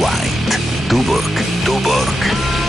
Rewind. Дубък, дубък,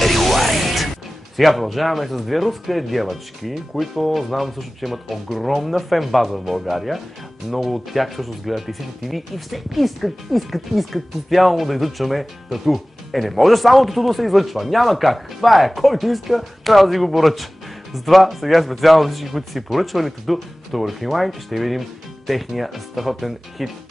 Rewind. Сега продължаваме с две руски девачки, които знам също, че имат огромна фенбаза в България. Много от тях също гледат и City ТВ и все искат, искат, искат постоянно да излъчваме тату. Е, не може само тату да се излъчва. Няма как. Това е. Който иска, трябва да си го поръча. Затова сега специално всички, които си поръчвали тату в Tower Online, ще видим техния страхотен хит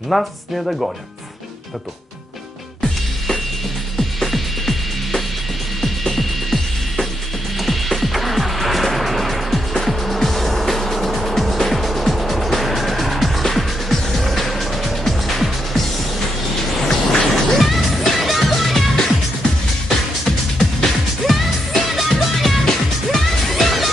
«Нас не да гонят». Тату.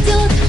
就